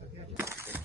Gracias.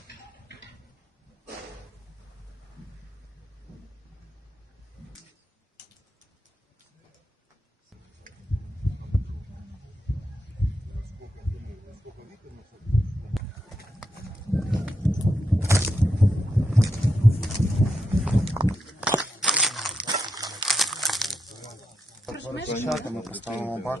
Кричати, ми поставимо бак.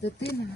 Дитина.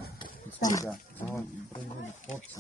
Сміття. Його приїдуть хлопці,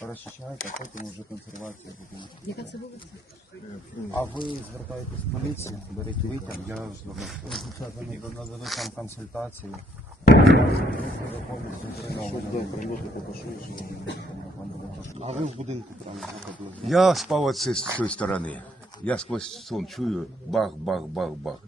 перечищають, а потім вже консервація буде. Яка це вулиця? А ви звертаєтесь в поліцію, беріть витяг, я ж дівчата надаю там консультації. А ви в будинку прямо знаходились? Я спав от з цієї сторони. Я сквозь сон чую бах, бах, бах, бах.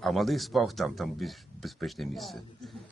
А малий спав там, там більш безпечне місце.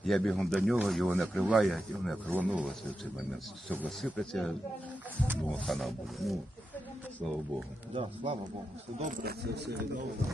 Я бігом до нього, його накриваю, і мене крилонуло в цей момент. Стекла сипляться, ну, хана буде. Ну, слава Богу. Да, слава Богу, все добре, це все відновлено.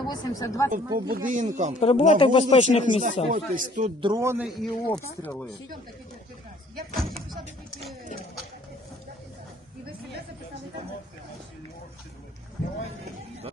380, 20 По будинкам перебувати в безпечних місцях. тут дрони і обстріли. Я ви себе записали?